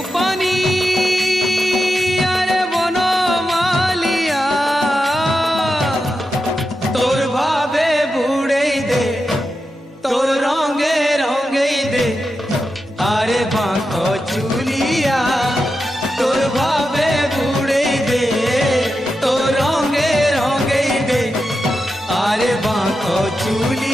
तूफानी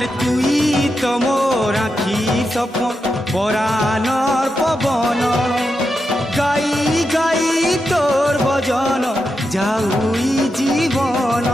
আরে তুই তো মোর আখি সপন পরাণর পবন। গাই গাই তোর ভজন, যাউই জীবন।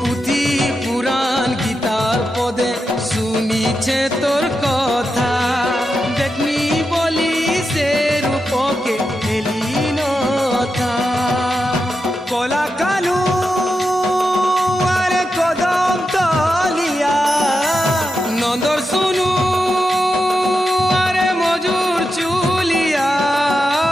পুঁথি পুরাণ গীতার পদে শুনিছে তোর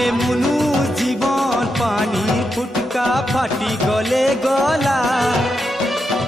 আরে মুনু জীবন পানি ফুটকা ফাটি গলে গলা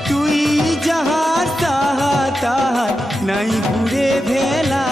তুই যাহার তাহা তাহার নাই ঘুরে ভেলা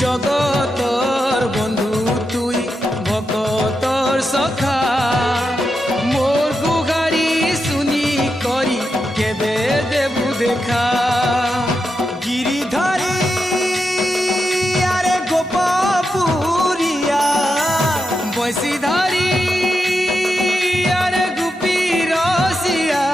জগতর বৈশিধারি আরে গুপি রসিয়া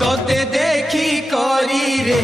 তোতে দেখি করি রে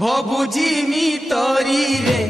ভবুজি মি তরি রে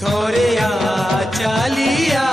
থরে আ চালিয়া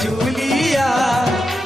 ঝুলিয়া,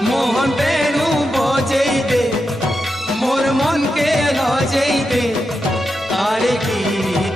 মোহন বেনু বজেই দে মোর মনকে লজেই দে আরে কি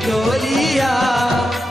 তোলিয়া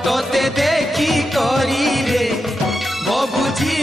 তোতে দেখি করিলে ববুঝি